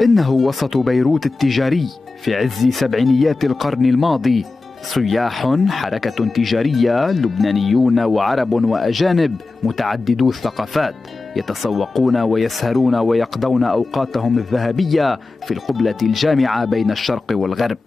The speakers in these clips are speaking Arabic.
إنه وسط بيروت التجاري في عز سبعينيات القرن الماضي سياح حركة تجارية لبنانيون وعرب وأجانب متعددو الثقافات يتسوقون ويسهرون ويقضون أوقاتهم الذهبية في القبلة الجامعة بين الشرق والغرب.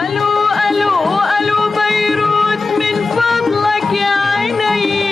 ألو ألو ألو بيروت من فضلك يا عيني.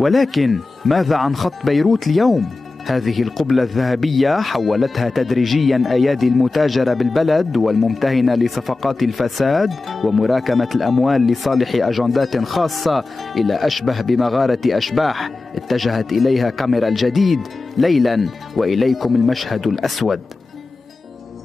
ولكن ماذا عن خط بيروت اليوم؟ هذه القبلة الذهبية حولتها تدريجيا أيادي المتاجرة بالبلد والممتهنة لصفقات الفساد ومراكمة الأموال لصالح أجندات خاصة إلى أشبه بمغارة أشباح اتجهت إليها كاميرا الجديد ليلا وإليكم المشهد الأسود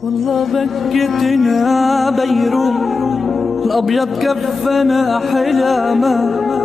والله بكتنا بيروت الأبيض كفنا حلاما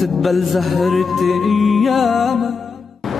تدبل زهرة أيامها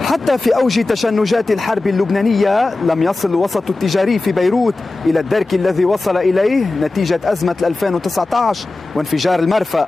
حتى في أوج تشنجات الحرب اللبنانية لم يصل الوسط التجاري في بيروت إلى الدرك الذي وصل إليه نتيجة أزمة 2019 وانفجار المرفأ.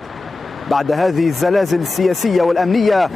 بعد هذه الزلازل السياسية والأمنية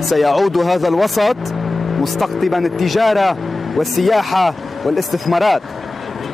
سيعود هذا الوسط مستقطبا التجارة والسياحة والاستثمارات.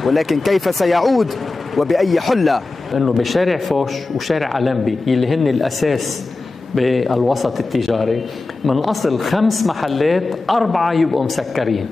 ولكن كيف سيعود وبأي حلة؟ انه بشارع فوش وشارع ألمبي اللي هن الأساس بالوسط التجاري. من أصل خمس محلات أربعة يبقوا مسكرين.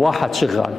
واحد شغال.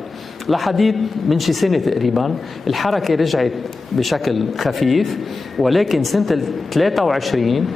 لحديد من شي سنة تقريبا الحركة رجعت بشكل خفيف ولكن سنة ال 23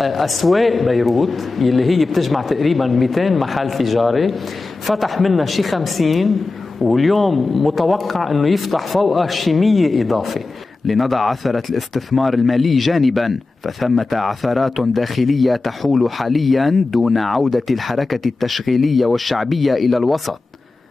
أسواق بيروت اللي هي بتجمع تقريبا 200 محل تجاري فتح منها شي 50 واليوم متوقع إنه يفتح فوقها شي 100 إضافة. لنضع عثرة الاستثمار المالي جانبا فثمة عثرات داخلية تحول حاليا دون عودة الحركة التشغيلية والشعبية إلى الوسط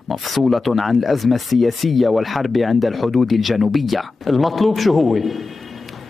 مفصولة عن الأزمة السياسية والحرب عند الحدود الجنوبية المطلوب شو هو؟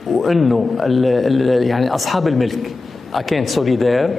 ال يعني أصحاب الملك اكان سوليدير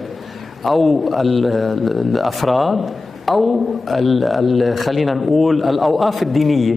أو ال الأفراد أو ال خلينا نقول الأوقاف الدينية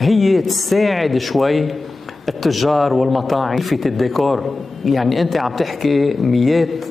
هي تساعد شوي التجار والمطاعم في الديكور. يعني أنت عم تحكي مئات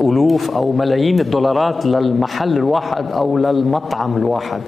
ألوف أو ملايين الدولارات للمحل الواحد أو للمطعم الواحد.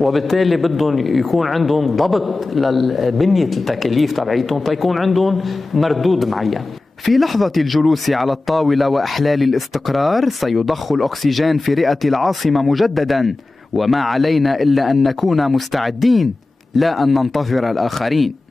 وبالتالي بدهم يكون عندهم ضبط لبنيه التكاليف تبعيتهم تيكون عندهم مردود معين. في لحظة الجلوس على الطاولة وإحلال الاستقرار سيضخ الأكسجين في رئة العاصمة مجددا. وما علينا إلا أن نكون مستعدين لا أن ننتظر الآخرين.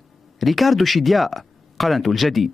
ريكاردو شيدياء قناة الجديد.